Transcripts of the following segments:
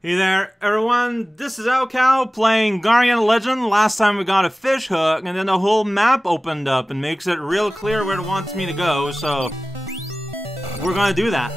Hey there, everyone. This is raocow playing Guardian Legend. Last time we got a fish hook, and then the whole map opened up and makes it real clear where it wants me to go, so... We're gonna do that.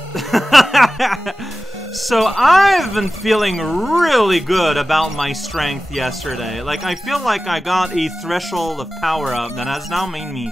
so I've been feeling really good about my strength yesterday. Like, I feel like I got a threshold of power up that has now made me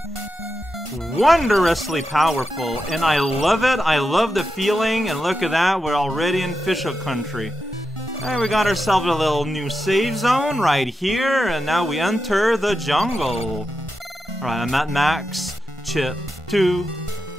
wondrously powerful, and I love it. I love the feeling, and look at that, we're already in fish hook country. And we got ourselves a little new save zone right here, and now we enter the jungle. Alright, I'm at max. Chip 2.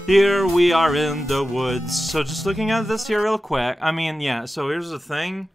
Here we are in the woods. So just looking at this here real quick, I mean, yeah, so here's the thing.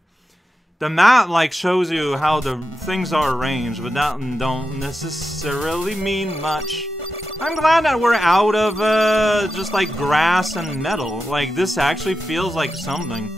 The map, like, shows you how the things are arranged, but that don't necessarily mean much. I'm glad that we're out of, uh, just, like, grass and metal. Like, this actually feels like something.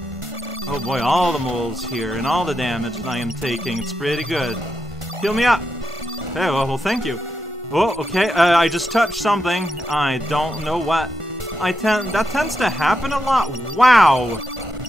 Oh boy, all the moles here, and all the damage I am taking. It's pretty good. Heal me up! Hey, well, well thank you. Oh, okay, uh, I just touched something. I don't know what. I tend- that tends to happen a lot. Wow!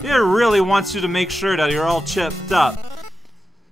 It really wants you to make sure that you're all chipped up.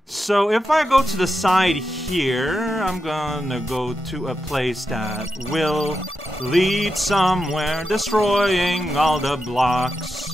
So if I go to the side here, I'm gonna go to a place that will lead somewhere, destroying all the blocks.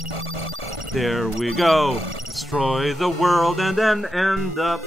There we go. Destroy the world and then end up...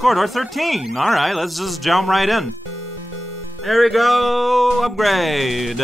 Corridor 13! Alright, let's just jump right in. There we go! Upgrade!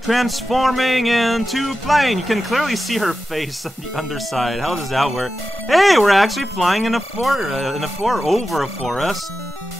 Transforming into plane! You can clearly see her face on the underside. How does that work? Hey, we're actually flying in a for uh, in a for over a forest.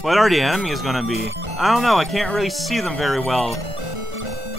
What are the enemies gonna be? I don't know, I can't really see them very well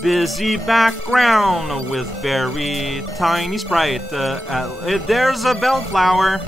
busy background with very tiny sprite. Uh, uh, there's a bellflower.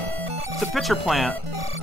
It's a pitcher plant.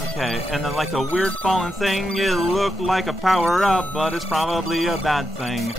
Okay, and then like a weird fallen thing. It looked like a power-up, but it's probably a bad thing.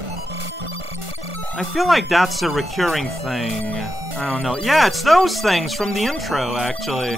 I feel like that's a recurring thing. I don't know. Yeah, it's those things from the intro, actually.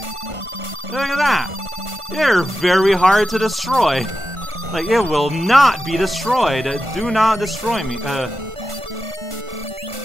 Look at that. They're very hard to destroy. Like, it will not be destroyed. Do not destroy me. Uh,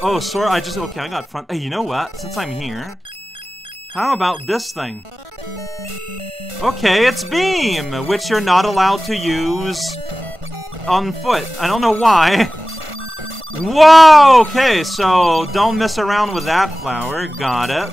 Oh, sorry, I just- okay, I got front- Hey, you know what? Since I'm here, how about this thing? Okay, it's Beam, which you're not allowed to use on foot. I don't know why. Whoa! Okay, so don't mess around with that flower. Got it.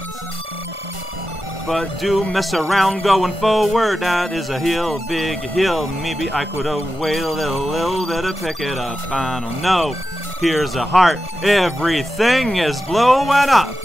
But do mess around going forward. That is a hill, big hill. Maybe I could have waited a little, little bit to pick it up. I don't know. Here's a heart. Everything is blowing up.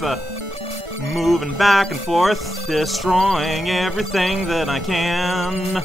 Moving back and forth, destroying everything that I can.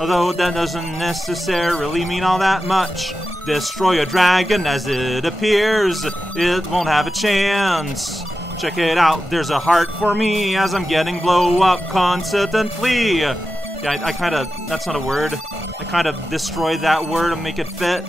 Although that doesn't necessarily mean all that much. Destroy a dragon as it appears, it won't have a chance. Check it out, there's a heart for me as I'm getting blow up constantly. Yeah, I, I kind of, that's not a word. I kind of destroyed that word to make it fit.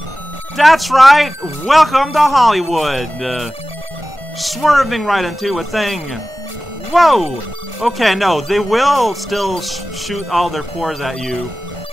That's right! Welcome to Hollywood! Uh, swerving right into a thing. Whoa! Okay, no, they will still sh shoot all their cores at you,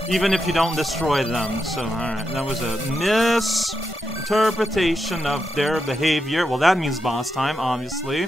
even if you don't destroy them. So, alright, that was a misinterpretation of their behavior. Well, that means boss time, obviously.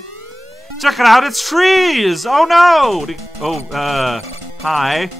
Check it out, it's trees! Oh no! Oh, uh, hi.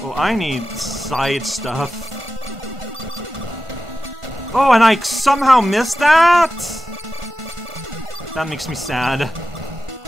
Oh, I need side stuff. Oh, and I somehow missed that? That makes me sad.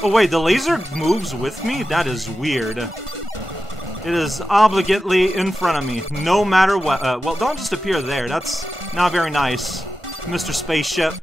Oh wait, the laser moves with me? That is weird. It is obligately in front of me, no matter what. Uh, well, don't just appear there. That's not very nice, Mr. Spaceship.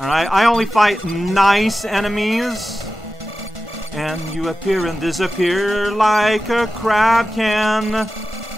Alright, I only fight nice enemies. And you appear and disappear like a crab can.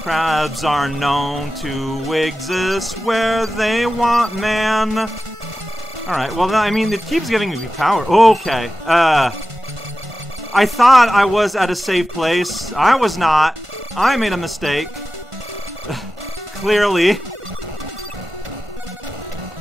Crabs are known to exist where they want man. Alright, well, I mean, it keeps giving me power. Okay, uh... I thought I was at a safe place. I was not. I made a mistake. Clearly.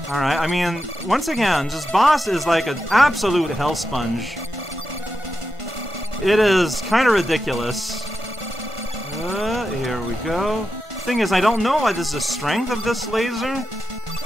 Alright, I mean, once again, just boss is like an absolute hell sponge. It is kind of ridiculous. Here we go. Thing is, I don't know what is the strength of this laser.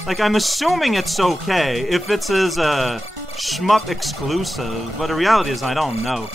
Like, I'm assuming it's okay if it's as a shmup exclusive, but the reality is I don't know.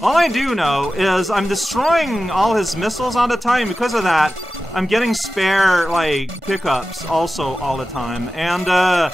All I do know is I'm destroying all his missiles all the time. Because of that, I'm getting spare, like, pickups also all the time. And, uh,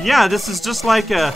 yeah, this is just like a,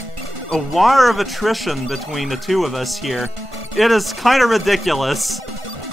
a war of attrition between the two of us here. It is kind of ridiculous.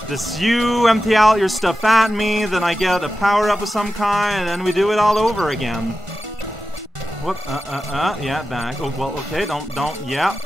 Just you empty out your stuff at me, then I get a power-up of some kind, and then we do it all over again. What? Uh, uh, uh, yeah, back. Oh, well, okay, don't, don't, yeah.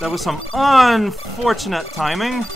That was some unfortunate timing.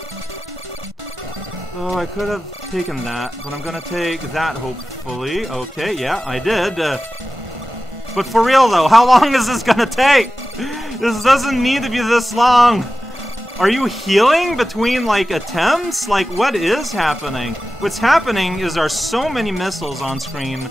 Oh, I could have taken that, but I'm gonna take that, hopefully. Okay, yeah, I did. Uh, but for real, though, how long is this gonna take? This doesn't need to be this long. Are you healing between, like, attempts? Like, what is happening? What's happening is there are so many missiles on screen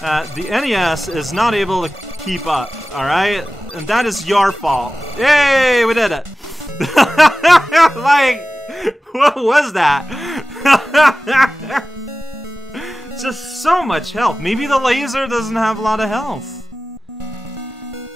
that the NES is not able to keep up, alright? And that is your fault. Yay, we did it! like, what was that? Just so much health. Maybe the laser doesn't have a lot of health.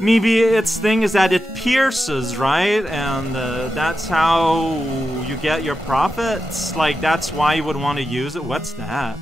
Maybe its thing is that it pierces, right? And uh, that's how you get your profits? Like, that's why you would want to use it? What's that?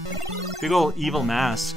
Big old evil mask.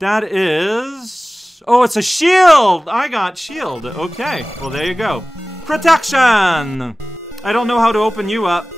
That is... Oh, it's a shield! I got shield. Okay, well, there you go. Protection! I don't know how to open you up.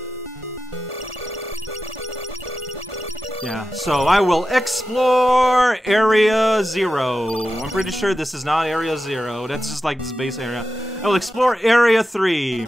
Yeah, so I will explore Area Zero. I'm pretty sure this is not Area Zero. That's just like this base area. I will explore Area 3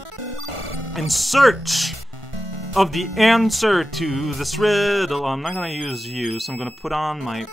in search of the answer to this riddle. I'm not gonna use you, so I'm gonna put on my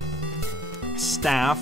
staff.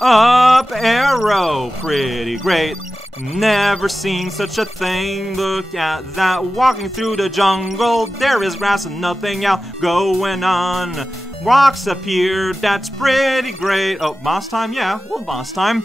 Up arrow! Pretty great. Never seen such a thing. Look at that. Walking through the jungle. There is grass and nothing else going on. Rocks appear. That's pretty great. Oh, boss time? Yeah, well, boss time.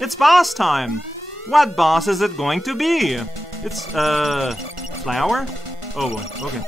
It's boss time. What boss is it going to be? It's, uh, flower? Oh, okay.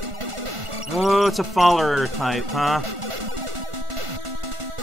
Oh, it's a follower type, huh?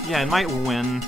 Yeah, it might win.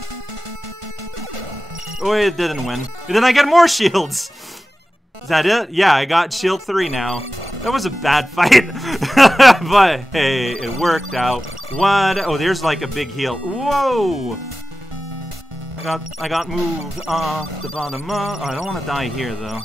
Oh, it didn't win. And then I get more shields! Is that it? Yeah, I got shield 3 now. That was a bad fight. but, hey, it worked out. What? Oh, there's like a big heal. Whoa! I got, I got moved off the bottom of... Oh, I don't want to die here, though.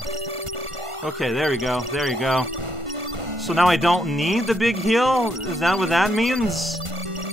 Okay, there we go. There you go. So now I don't need the big heal? Is that what that means?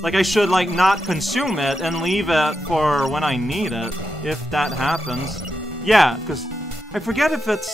Like, I should, like, not consume it and leave it for when I need it, if that happens. Yeah, because I forget if it's...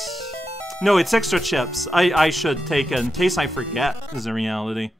No, it's extra chips. I, I should take it in case I forget, is the reality.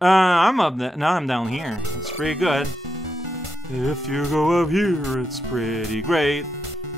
Uh, I'm up there. Now I'm down here. It's pretty good. If you go up here, it's pretty great.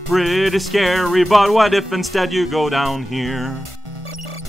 Pretty scary, but what if instead you go down here?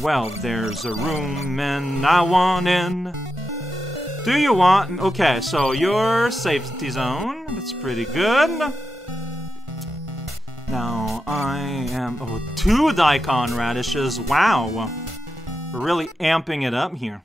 Well, there's a room and I want in. Do you want... Okay, so your safety zone. That's pretty good. Now, I am... Oh, two daikon radishes. Wow. We're really amping it up here.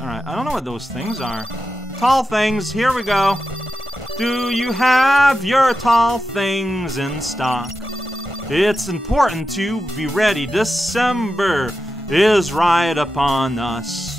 Alright, I don't know what those things are. Tall things, here we go. Do you have your tall things in stock? It's important to be ready. December is right upon us.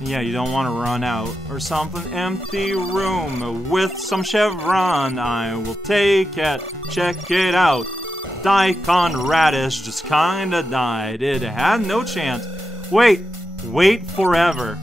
Yeah, you don't want to run out. Or something. Empty room with some chevron. I will take it. Check it out. Daikon Radish just kinda died. It had no chance. Wait. Wait forever.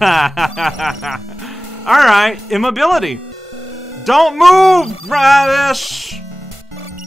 Alright, immobility. Don't move, Radish!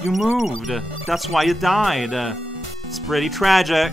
You moved. That's why you died. It's pretty tragic.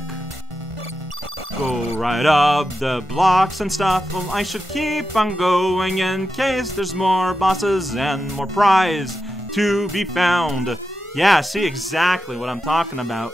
Go right up the blocks and stuff. Well, I should keep on going in case there's more bosses and more prize to be found. Yeah, see exactly what I'm talking about.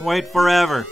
Wait forever.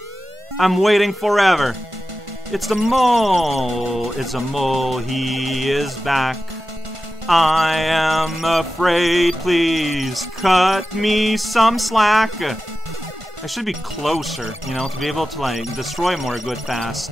I'm waiting forever. It's the mole. It's a mole. He is back. I am afraid. Please cut me some slack. I should be closer, you know, to be able to, like, destroy more good fast.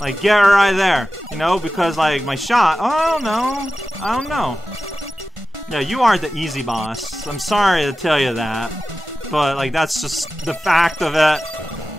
Like, get right there, you know, because, like, my shot... Oh, no. I don't know. Yeah, you are the easy boss. I'm sorry to tell you that. but like that's just the fact of it.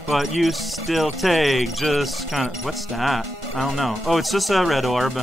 But you still take just kind of what's that? I don't know. Oh, it's just a red orb.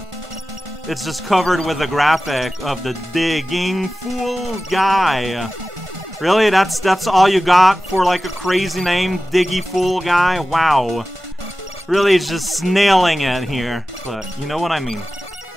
It's just covered with a graphic of the digging fool guy. Really? That's that's all you got for like a crazy name, Diggy Fool guy? Wow. Really just nailing it here. But you know what I mean.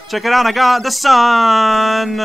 Check it out, I got the sun!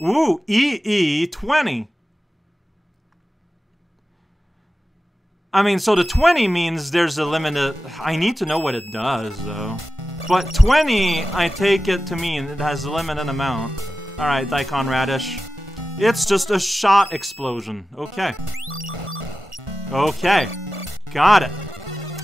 Ooh, EE20. I mean, so the 20 means there's a limited... I need to know what it does, though. But 20, I take it to mean it has a limited amount. Alright, Daikon Radish. It's just a shot explosion. Okay. Okay. Got it.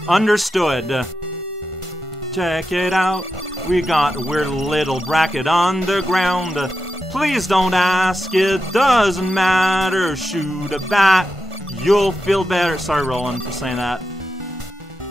Understood. Check it out. We got weird little bracket underground. Please don't ask, it doesn't matter. Shoot a bat, you'll feel better. Sorry, Roland, for saying that.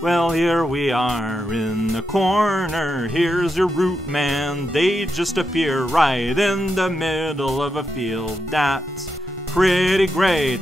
Well, here we are in the corner. Here's your root man. They just appear right in the middle of a field. That's pretty great.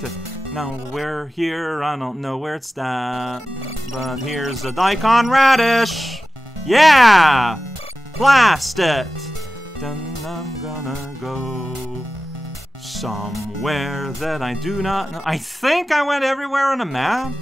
Now we're here. I don't know where it's at. But here's a daikon radish. Yeah! Blast it! Then I'm gonna go somewhere that I do not know. I think I went everywhere on a map.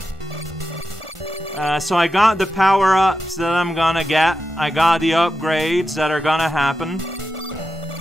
Uh, so I got the power-ups that I'm gonna get. I got the upgrades that are gonna happen.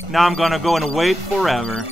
Now I'm gonna go and wait forever.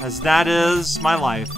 As that is my life.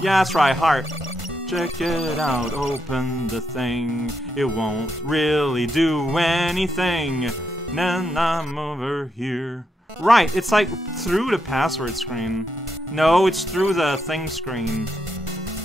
Yeah, that's right, heart. Check it out, open the thing. It won't really do anything. Then I'm over here. Right, it's like through the password screen. No, it's through the thing screen.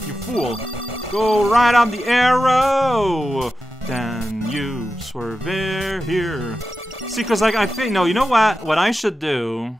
You fool. Go right on the arrow! Then you swerve here. See, because like I think, no, you know what? What I should do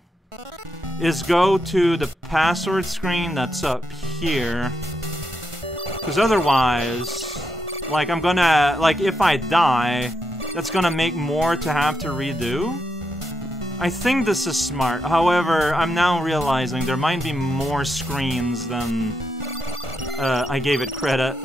is go to the password screen that's up here. Because otherwise, like I'm gonna, like if I die, that's gonna make more to have to redo. I think this is smart. However, I'm now realizing there might be more screens than uh, I gave it credit.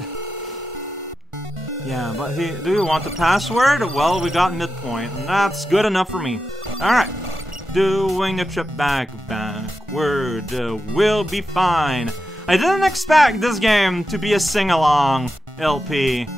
yeah, but do you want the password? Well, we got midpoint, and that's good enough for me. Alright. Doing a trip back backward uh, will be fine. I didn't expect this game to be a sing-along LP,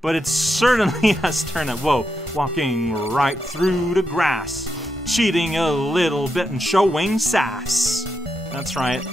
but it certainly has turned out. Whoa, walking right through the grass, cheating a little bit and showing sass. That's right.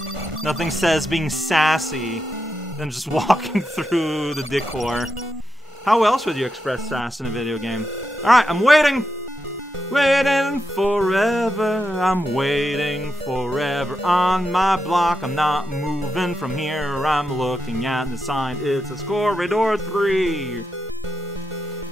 Nothing says being sassy than just walking through the decor. How else would you express sass in a video game? Alright, I'm waiting! Waiting forever, I'm waiting forever on my block. I'm not moving from here, I'm looking at the sign. It says corridor 3.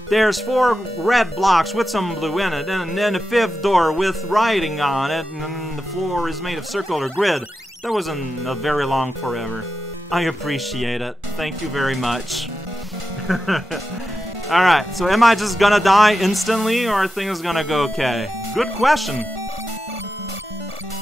There's four red blocks with some blue in it, and then a fifth door with writing on it, and the floor is made of circular grid. That wasn't a very long forever. I appreciate it. Thank you very much. Alright, so am I just gonna die instantly, or are things gonna go okay? Good question.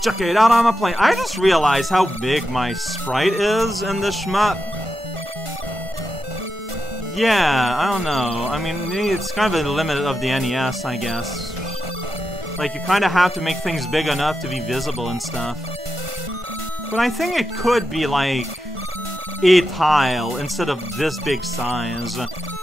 Check it out on my plane. I just realized how big my sprite is in this shmup. Yeah, I don't know. I mean, it's kind of a limit of the NES, I guess. Like, you kind of have to make things big enough to be visible and stuff. But I think it could be, like, a tile instead of this big size.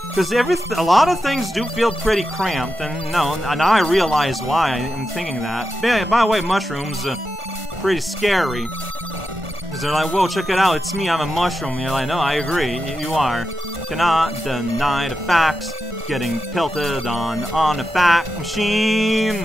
Because every a lot of things do feel pretty cramped, and no, now I realize why I'm thinking that. By, by the way, mushrooms, uh, pretty scary. Because they're like, whoa, check it out, it's me, I'm a mushroom. And you're like, no, I agree, you are. Cannot deny the facts. Getting pelted on on a fact machine.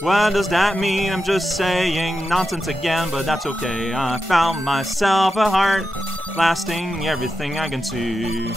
What does that mean? I'm just saying nonsense again, but that's okay. I found myself a heart, blasting everything I can see.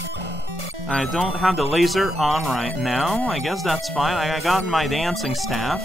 I don't have the laser on right now. I guess that's fine. I got my dancing staff.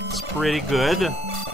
It's pretty good.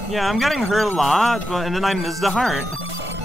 Yeah, I'm getting hurt a lot, but and then I missed the heart.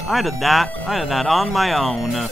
I did that. I did that on my own.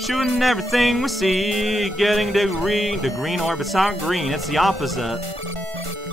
Shooting everything we see, getting the green, the green orb. It's not green. It's the opposite.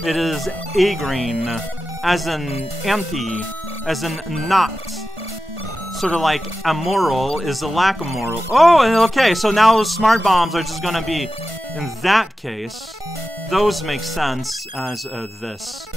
It is a green, as in empty. as in not. Sort of like amoral is the lack of moral. Oh, okay, so now the smart bombs are just gonna be, in that case, those make sense as uh, this.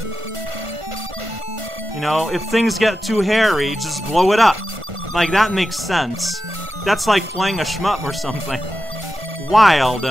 You know, if things get too hairy, just blow it up. Like, that makes sense. That's like playing a shmup or something. Wild.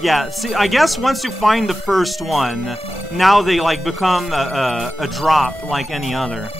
Yeah, see, I guess once you find the first one, now they, like, become a, a, a drop like any other.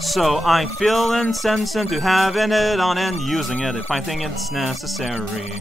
So I'm feeling sensing to having it on and using it if I think it's necessary.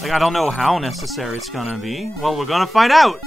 Like, I don't know how necessary it's gonna be. Well, we're gonna find out!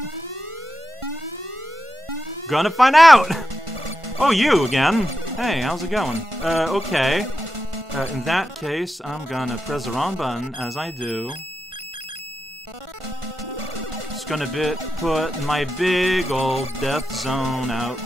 Gonna find out! Oh, you again. Hey, how's it going? Uh, okay. Uh, in that case, I'm gonna press the wrong button, as I do. Just gonna bit put my big old death zone out.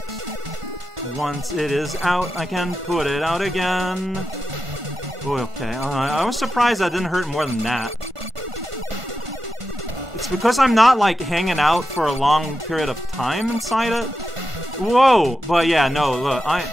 Once it is out, I can put it out again. Oh, okay. Uh, I was surprised that didn't hurt more than that. It's because I'm not, like, hanging out for a long period of time inside it. Whoa! But yeah, no, look, I...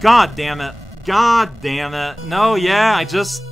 God damn it. God damn it. No, yeah, I just...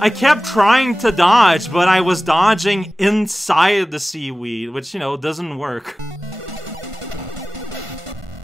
I kept trying to dodge, but I was dodging inside the seaweed, which, you know, doesn't work.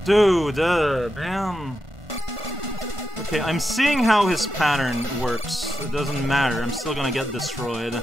Dude, uh, man. Okay, I'm seeing how his pattern works. It doesn't matter, I'm still gonna get destroyed.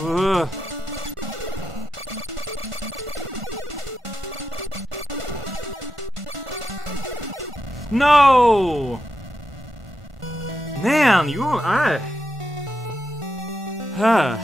Ugh. No! Man, you I Huh.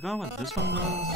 Forgot what this one does.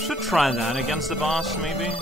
Should try that against the boss, maybe.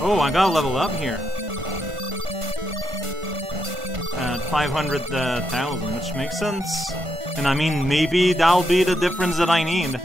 Oh, I gotta level up here. At 500,000, uh, which makes sense. And I mean, maybe that'll be the difference that I need.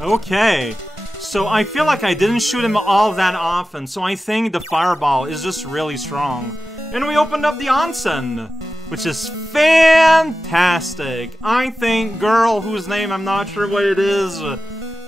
Okay. So I feel like I didn't shoot him all that often, so I think the fireball is just really strong. And we opened up the onsen, which is fantastic. I think girl, whose name I'm not sure what it is,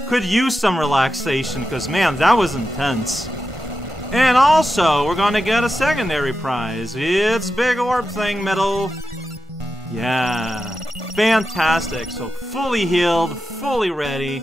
could use some relaxation, because man, that was intense. And also, we're gonna get a secondary prize. It's Big Orb Thing Medal. Yeah. Fantastic. So fully healed, fully ready,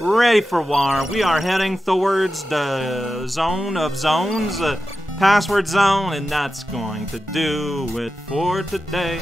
ready for war. We are heading towards the zone of zones, uh, password zone, and that's going to do it for today.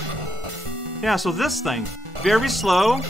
Yeah, so this thing, very slow,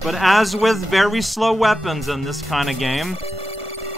but as with very slow weapons in this kind of game,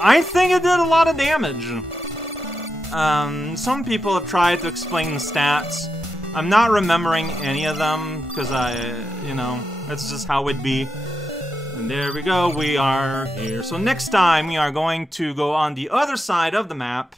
I think it did a lot of damage. Um, some people have tried to explain the stats. I'm not remembering any of them, because I, you know, that's just how it'd be. And there we go, we are here. So next time we are going to go on the other side of the map,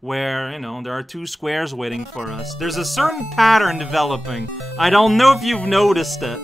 where, you know, there are two squares waiting for us. There's a certain pattern developing. I don't know if you've noticed it.